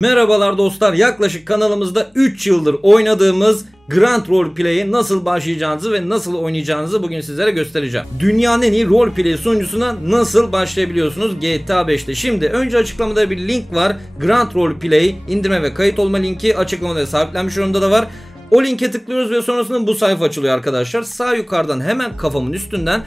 Merhabalar dostlar yaklaşık kanalımızda 3 yıldır oynadığımız Grand Roleplay'e nasıl başlayacağınızı ve nasıl oynayacağınızı bugün sizlere göstereceğim. Dünyanın en iyi roleplay sunucusuna nasıl başlayabiliyorsunuz GTA 5'te. Şimdi önce açıklamada bir link var. Grand Roleplay indirme ve kayıt olma linki açıklamada sahiplenmiş yorumda da var. O linke tıklıyoruz ve sonrasında bu sayfa açılıyor arkadaşlar. Sağ yukarıdan hemen kafamın üstünden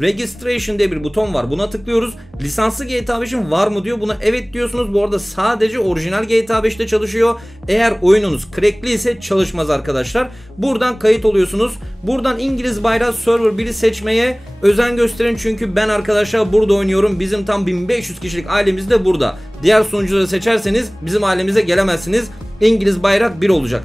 Registration diye bir buton var. Buna tıklıyoruz. Lisanslı GTA 5'in var mı diyor. Buna evet diyorsunuz. Bu arada sadece orijinal GTA 5'te çalışıyor. Eğer oyununuz crackli ise çalışmaz arkadaşlar. Buradan kayıt oluyorsunuz. Buradan İngiliz bayrağı server 1'i seçmeye özen gösterin. Çünkü ben arkadaşlar burada oynuyorum. Bizim tam 1500 kişilik ailemiz de burada. Diğer sunucuları seçerseniz bizim ailemize gelemezsiniz. İngiliz bayrak 1 olacak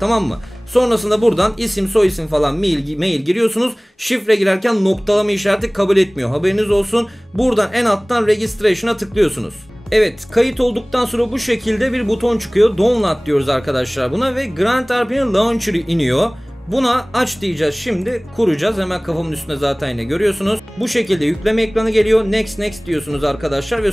tamam mı? Sonrasında buradan isim soy isim falan mail, mail giriyorsunuz. Şifre girerken noktalama işareti kabul etmiyor. Haberiniz olsun. Buradan en alttan registration'a tıklıyorsunuz. Evet kayıt olduktan sonra bu şekilde bir buton çıkıyor. Download diyoruz arkadaşlar buna ve Grand RP'nin launcher'ı iniyor. Buna aç diyeceğiz şimdi kuracağız hemen kafamın üstünde zaten yine görüyorsunuz. Bu şekilde yükleme ekranı geliyor next next diyorsunuz arkadaşlar ve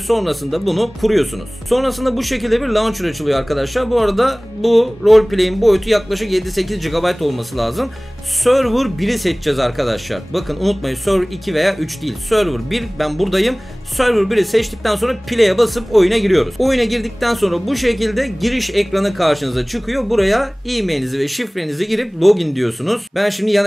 sonrasında bunu kuruyorsunuz. Sonrasında bu şekilde bir launcher açılıyor arkadaşlar. Bu arada bu roleplay'in boyutu yaklaşık 7-8 GB olması lazım. Server 1'i seçeceğiz arkadaşlar. Bakın unutmayın server 2 veya 3 değil. Server 1 ben buradayım. Server 1'i seçtikten sonra play'e basıp oyuna giriyoruz. Oyuna girdikten sonra bu şekilde giriş ekranı karşınıza çıkıyor. Buraya e-mailinizi ve şifrenizi girip login diyorsunuz. Ben şimdi yan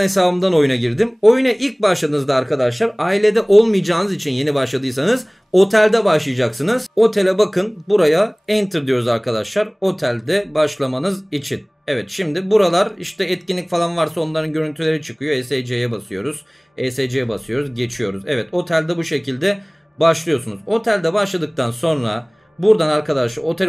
hesabımdan oyuna girdim. Oyuna ilk başladığınızda arkadaşlar ailede olmayacağınız için yeni başladıysanız Otelde başlayacaksınız. Otele bakın buraya enter diyoruz arkadaşlar. Otelde başlamanız için. Evet şimdi buralar işte etkinlik falan varsa onların görüntüleri çıkıyor. ESC'ye basıyoruz. ESC'ye basıyoruz. Geçiyoruz. Evet otelde bu şekilde başlıyorsunuz. Otelde başladıktan sonra buradan arkadaşlar otel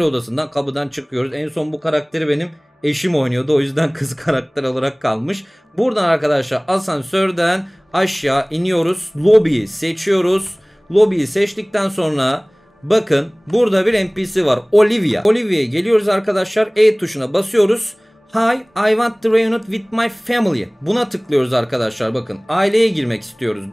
odasından kapıdan çıkıyoruz. En son bu karakteri benim eşim oynuyordu. O yüzden kız karakter olarak kalmış. Buradan arkadaşlar asansörden aşağı iniyoruz. Lobby'yi seçiyoruz. Lobby'yi seçtikten sonra bakın burada bir NPC var. Olivia. Olivia'ya geliyoruz arkadaşlar. E tuşuna basıyoruz. Hi, I want to reunite with my family. Buna tıklıyoruz arkadaşlar bakın. Aileye girmek istiyoruz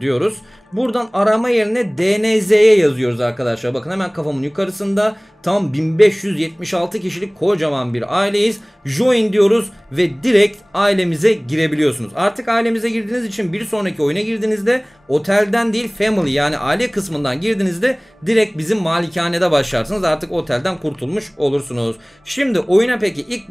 diyoruz. Buradan arama yerine DNZ'ye yazıyoruz arkadaşlar. Bakın hemen kafamın yukarısında tam 1576 kişilik kocaman bir aileyiz. Join diyoruz ve direkt ailemize girebiliyorsunuz. Artık ailemize girdiğiniz için bir sonraki oyuna girdiğinizde otelden değil family yani aile kısmından girdiğinizde direkt bizim malikanede başlarsınız. Artık otelden kurtulmuş olursunuz. Şimdi oyuna peki ilk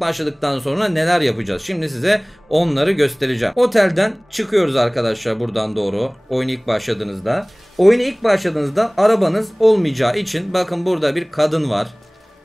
başladıktan sonra neler yapacağız? Şimdi size onları göstereceğim. Otelden çıkıyoruz arkadaşlar buradan doğru. Oyun ilk başladığınızda. Oyuna ilk başladığınızda arabanız olmayacağı için bakın burada bir kadın var.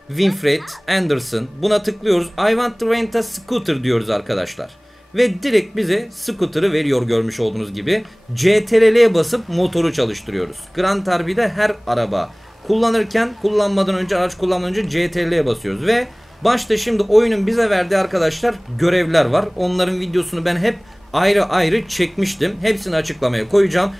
Winfred Anderson. Buna tıklıyoruz. I want to rent a scooter diyoruz arkadaşlar. Ve direkt bize scooter'ı veriyor görmüş olduğunuz gibi. CTRL'ye basıp motoru çalıştırıyoruz. Grand Turbo'da her araba kullanırken kullanmadan önce araç kullanmadan önce CTRL'ye basıyoruz. Ve başta şimdi oyunun bize verdiği arkadaşlar görevler var. Onların videosunu ben hep ayrı ayrı çekmiştim. Hepsini açıklamaya koyacağım.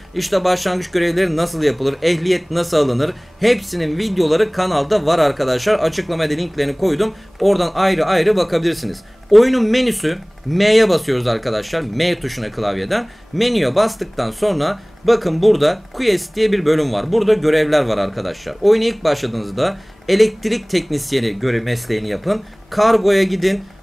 İşte başlangıç görevleri nasıl yapılır, ehliyet nasıl alınır, hepsinin videoları kanalda var arkadaşlar. Açıklamada linklerini koydum. Oradan ayrı ayrı bakabilirsiniz. Oyunun menüsü M'ye basıyoruz arkadaşlar. M tuşuna klavyeden. Menüye bastıktan sonra bakın burada Quest diye bir bölüm var. Burada görevler var arkadaşlar. Oyuna ilk başladığınızda elektrik teknisyeni görev mesleğini yapın. Kargoya gidin.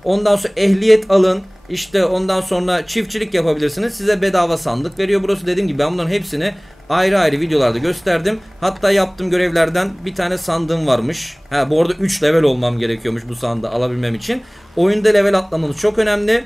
Ondan sonra ehliyet alın. İşte ondan sonra çiftçilik yapabilirsiniz. Size bedava sandık veriyor burası. Dediğim gibi ben bunların hepsini ayrı ayrı videolarda gösterdim. Hatta yaptığım görevlerden bir tane sandığım varmış. Ha bu arada 3 level olmam gerekiyormuş bu sandığı alabilmem için. Oyunda level atlamanız çok önemli.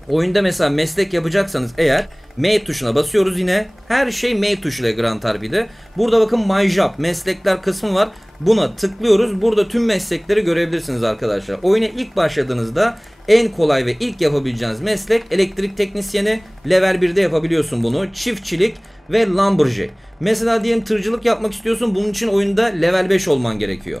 Oyunda mesela meslek yapacaksanız eğer M tuşuna basıyoruz yine. Her şey M tuşuyla Grand Harbi'de. Burada bakın My Job meslekler kısmı var. Buna tıklıyoruz. Burada tüm meslekleri görebilirsiniz arkadaşlar. Oyuna ilk başladığınızda en kolay ve ilk yapabileceğiniz meslek elektrik teknisyeni. Level 1'de yapabiliyorsun bunu. Çiftçilik ve lumberjack. Mesela diyelim tırcılık yapmak istiyorsun. Bunun için oyunda level 5 olman gerekiyor.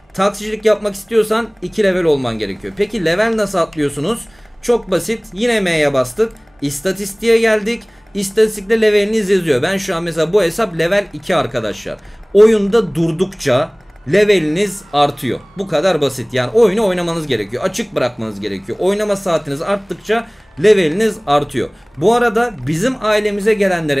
Taksicilik yapmak istiyorsan 2 level olman gerekiyor. Peki level nasıl atlıyorsunuz? Çok basit. Yine M'ye bastık. İstatistiğe geldik. İstatistikte leveliniz yazıyor. Ben şu an mesela bu hesap level 2 arkadaşlar. Oyunda durdukça leveliniz artıyor. Bu kadar basit. Yani oyunu oynamanız gerekiyor. Açık bırakmanız gerekiyor. Oynama saatiniz arttıkça leveliniz artıyor. Bu arada bizim ailemize gelenlere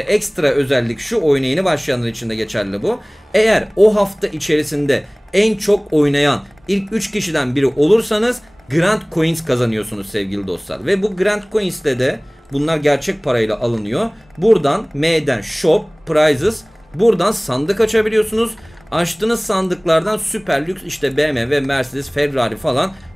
ekstra özellik şu oyuna yeni başlayanlar için de geçerli bu. Eğer o hafta içerisinde en çok oynayan ilk 3 kişiden biri olursanız Grand Coins kazanıyorsunuz sevgili dostlar. Ve bu Grand Coins'te de bunlar gerçek parayla alınıyor. Buradan M'den Shop, Prizes buradan sandık açabiliyorsunuz. Açtığınız sandıklardan süper lüks işte BMW, Mercedes, Ferrari falan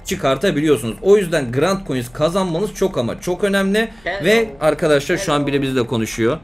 çıkartabiliyorsunuz. O yüzden Grand Coins kazanmanız çok ama çok önemli. Hello. Ve arkadaşlar şu an biri bizle konuşuyor.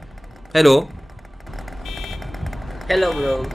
Hello. Hello bro.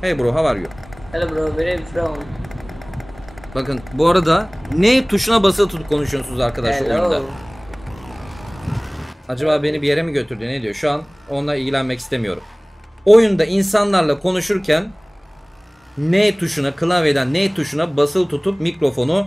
Hey bro, how are you? Hello bro, where are you from? Bakın bu arada ne tuşuna basılı tutup konuşuyorsunuz arkadaşlar oyunda. Hello. Acaba beni bir yere mi götürdü ne diyor? Şu an onunla ilgilenmek istemiyorum. Oyunda insanlarla konuşurken N tuşuna klavyeden N tuşuna basılı tutup mikrofonu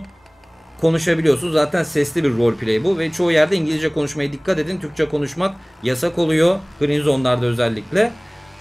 konuşabiliyorsunuz. Zaten sesli bir roleplay bu ve çoğu yerde İngilizce konuşmaya dikkat edin. Türkçe konuşmak yasak oluyor. Green zone'larda özellikle.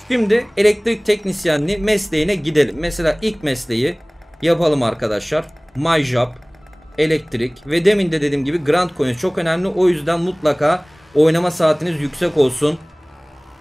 Şimdi elektrik teknisyenliği mesleğine gidelim. Mesela ilk mesleği yapalım arkadaşlar. My job, elektrik ve demin de dediğim gibi Grand Coins çok önemli. O yüzden mutlaka oynama saatiniz yüksek olsun.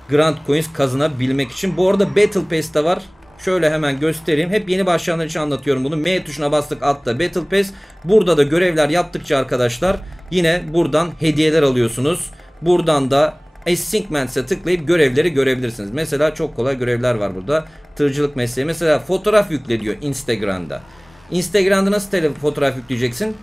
Grand Coins kazanabilmek için. Bu arada Battle Pass de var. Şöyle hemen göstereyim. Hep yeni başlayanlar için anlatıyorum bunu. M tuşuna bastık altta Battle Pass. Burada da görevler yaptıkça arkadaşlar yine buradan hediyeler alıyorsunuz. Buradan da Asyncmance'e tıklayıp görevleri görebilirsiniz. Mesela çok kolay görevler var burada. Tırcılık mesleği. Mesela fotoğraf yükle diyor Instagram'da. Instagram'da nasıl tele fotoğraf yükleyeceksin?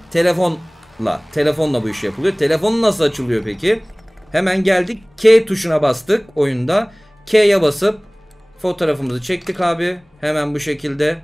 Telefonla. Telefonla bu iş yapılıyor. Telefon nasıl açılıyor peki? Hemen geldik. K tuşuna bastık oyunda. K'ye basıp fotoğrafımızı çektik abi. Hemen bu şekilde.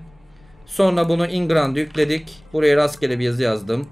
Sonra bunu Ingram'da yükledik. Buraya rastgele bir yazı yazdım.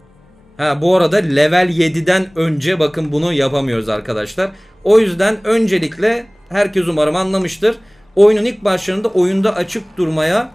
Ha bu arada level 7'den önce bakın bunu yapamıyoruz arkadaşlar. O yüzden öncelikle herkes umarım anlamıştır. Oyunun ilk başlarında oyunda açık durmaya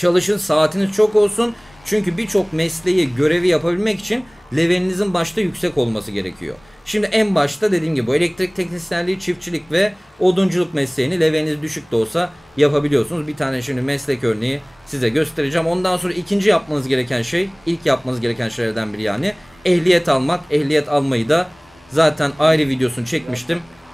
çalışın saatiniz çok olsun. Çünkü birçok mesleği görevi yapabilmek için levelinizin başta yüksek olması gerekiyor. Şimdi en başta dediğim gibi bu elektrik teknisyenliği, çiftçilik ve odunculuk mesleğini leveliniz düşük de olsa yapabiliyorsunuz. Bir tane şimdi meslek örneği size göstereceğim. Ondan sonra ikinci yapmanız gereken şey, ilk yapmanız gereken şeylerden biri yani ehliyet almak. Ehliyet almayı da zaten ayrı videosunu çekmiştim.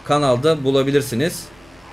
Kanalda bulabilirsiniz.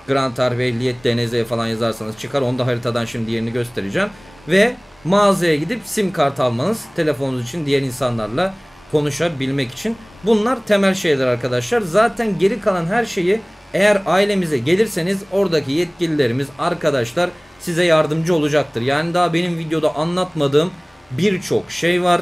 Grand Harbi ehliyet DNZ falan yazarsanız çıkar. Onu da haritadan şimdi yerini göstereceğim. Ve mağazaya gidip sim kart almanız telefonunuz için diğer insanlarla konuşabilmek için. Bunlar temel şeyler arkadaşlar. Zaten geri kalan her şeyi eğer ailemize gelirseniz oradaki yetkililerimiz arkadaşlar size yardımcı olacaktır. Yani daha benim videoda anlatmadığım birçok şey var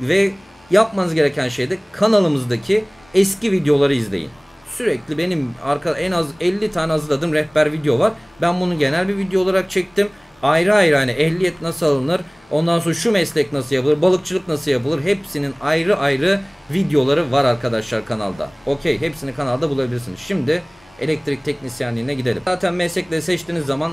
ve yapmanız gereken şey de kanalımızdaki eski videoları izleyin. Sürekli benim arka en az 50 tane hazırladığım rehber video var. Ben bunu genel bir video olarak çektim. Ayrı ayrı hani ehliyet nasıl alınır, ondan sonra şu meslek nasıl yapılır, balıkçılık nasıl yapılır hepsinin ayrı ayrı videoları var arkadaşlar kanalda. Okey hepsini kanalda bulabilirsiniz. Şimdi elektrik teknisyenliğine gidelim. Zaten meslekleri seçtiğiniz zaman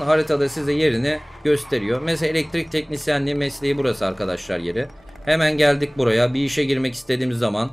haritada size yerini gösteriyor. Mesela elektrik teknisyenliği mesleği burası arkadaşlar yeri. Hemen geldik buraya. Bir işe girmek istediğimiz zaman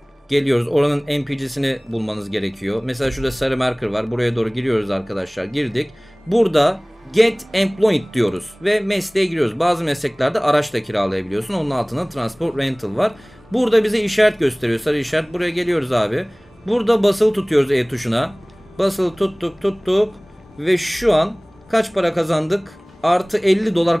geliyoruz. Oranın NPC'sini bulmanız gerekiyor. Mesela şurada sarı marker var. Buraya doğru giriyoruz arkadaşlar. Girdik. Burada Get Employed diyoruz ve mesleğe giriyoruz. Bazı mesleklerde araç da kiralayabiliyorsun. Onun altında Transport Rental var. Burada bize işaret gösteriyor. Sarı işaret. Buraya geliyoruz abi. Burada basılı tutuyoruz E tuşuna. Basılı tuttuk tuttuk ve şu an kaç para kazandık? Artı 50 dolar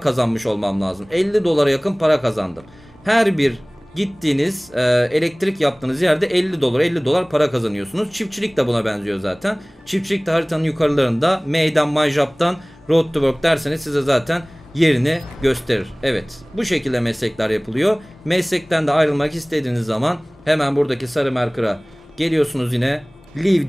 kazanmış olmam lazım. 50 dolara yakın para kazandım. Her bir gittiğiniz e, elektrik yaptığınız yerde 50 dolar 50 dolar para kazanıyorsunuz. Çiftçilik de buna benziyor zaten. Çiftçilik de haritanın yukarılarında Meydan Job'dan Road to Work derseniz size zaten yerini gösterir. Evet bu şekilde meslekler yapılıyor. Meslekten de ayrılmak istediğiniz zaman hemen buradaki sarı marker'a geliyorsunuz yine leave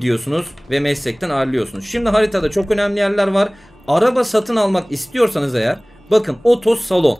diyorsunuz ve meslekten ayrılıyorsunuz. Şimdi haritada çok önemli yerler var. Araba satın almak istiyorsanız eğer bakın oto salon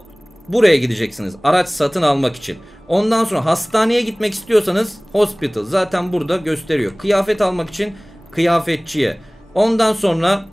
buraya gideceksiniz araç satın almak için. Ondan sonra hastaneye gitmek istiyorsanız hospital zaten burada gösteriyor. Kıyafet almak için kıyafetçiye. Ondan sonra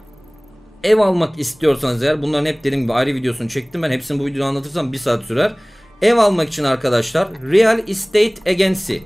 ev almak istiyorsanız eğer bunların hep dediğim gibi ayrı videosunu çektim ben hepsini bu videoda anlatırsam bir saat sürer. Ev almak için arkadaşlar Real Estate Agency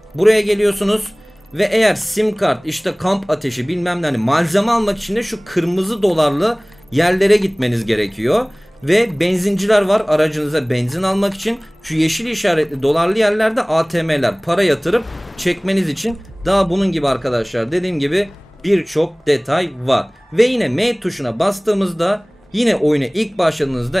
buraya geliyorsunuz ve eğer sim kart işte kamp ateşi bilmem ne hani malzeme almak için de şu kırmızı dolarlı yerlere gitmeniz gerekiyor. Ve benzinciler var aracınıza benzin almak için. Şu yeşil işaretli dolarlı yerlerde ATM'ler para yatırıp çekmeniz için. Daha bunun gibi arkadaşlar dediğim gibi birçok detay var. Ve yine M tuşuna bastığımızda Yine oyuna ilk başladığınızda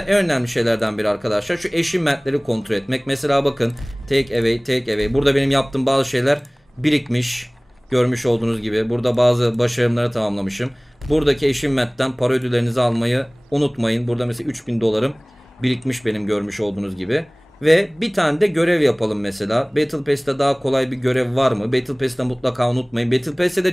en önemli şeylerden biri arkadaşlar şu achievement'leri kontrol etmek. Mesela bakın take away take away. Burada benim yaptığım bazı şeyler birikmiş. Görmüş olduğunuz gibi. Burada bazı başarımları tamamlamışım. Buradaki achievement'ten para ödüllerinizi almayı unutmayın. Burada mesela 3000 dolarım birikmiş benim görmüş olduğunuz gibi. Ve bir tane de görev yapalım mesela. Battle Pass'te daha kolay bir görev var mı? Battle Pass'te mutlaka unutmayın. Battle Pass'te de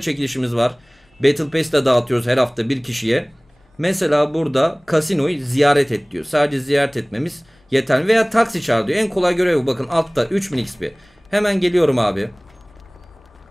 çekilişimiz var. Battle Pass'te dağıtıyoruz her hafta bir kişiye. Mesela burada kasinoyu ziyaret et diyor. Sadece ziyaret etmemiz yeterli. Veya taksi çağır diyor. En kolay görev bu. Bakın altta 3000 XP. Hemen geliyorum abi.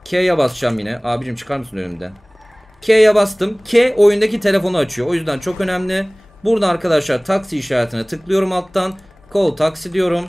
K'ye basacağım yine. Abicim çıkar mısın önümden? K'ye bastım. K oyundaki telefonu açıyor. O yüzden çok önemli. Burada arkadaşlar taksi işaretine tıklıyorum alttan. Call taksi diyorum.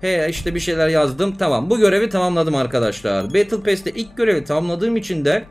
He işte bir şeyler yazdım. Tamam bu görevi tamamladım arkadaşlar. Battle Pass'te ilk görevi tamamladığım için de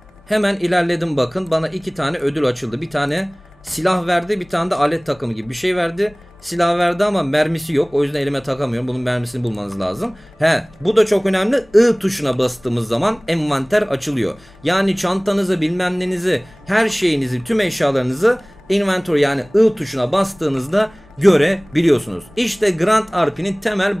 hemen ilerledim bakın. Bana iki tane ödül açıldı. Bir tane silah verdi. Bir tane de alet takımı gibi bir şey verdi. Silah verdi ama mermisi yok. O yüzden elime takamıyorum. Bunun mermisini bulmanız lazım. He, bu da çok önemli. I tuşuna bastığımız zaman envanter açılıyor. Yani çantanızı, bilmem nenizi, her şeyinizi, tüm eşyalarınızı inventory yani I tuşuna bastığınızda görebiliyorsunuz. İşte Grand RP'nin temel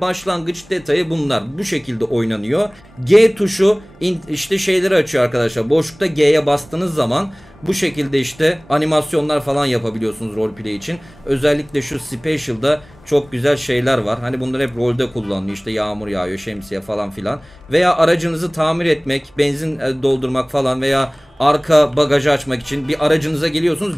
başlangıç detayı bunlar. Bu şekilde oynanıyor. G tuşu işte şeyleri açıyor arkadaşlar. Boşlukta G'ye bastığınız zaman bu şekilde işte animasyonlar falan yapabiliyorsunuz roleplay için. Özellikle şu special'da çok güzel şeyler var. Hani bunlar hep rolde kullanılıyor. İşte yağmur yağıyor, şemsiye falan filan. Veya aracınızı tamir etmek, benzin e, doldurmak falan veya arka bagajı açmak için bir aracınıza geliyorsunuz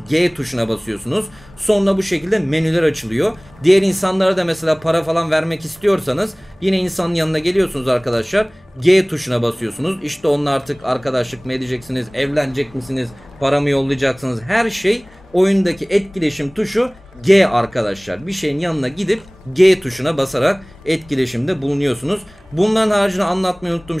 G tuşuna basıyorsunuz. Sonra bu şekilde menüler açılıyor. Diğer insanlara da mesela para falan vermek istiyorsanız yine insanın yanına geliyorsunuz arkadaşlar. G tuşuna basıyorsunuz. İşte onunla artık arkadaşlık mı edeceksiniz, evlenecek misiniz, para mı yollayacaksınız her şey oyundaki etkileşim tuşu G arkadaşlar. Bir şeyin yanına gidip G tuşuna basarak etkileşimde bulunuyorsunuz. Bunların haricinde anlatmayı unuttuğum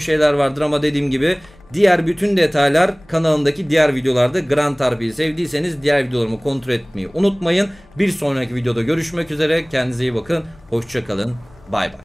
şeyler vardır ama dediğim gibi diğer bütün detaylar kanalımdaki diğer videolarda Grand RP'yi sevdiyseniz diğer videolarımı kontrol etmeyi unutmayın. Bir sonraki videoda görüşmek üzere. Kendinize iyi bakın. Hoşçakalın. Bay bay.